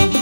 you.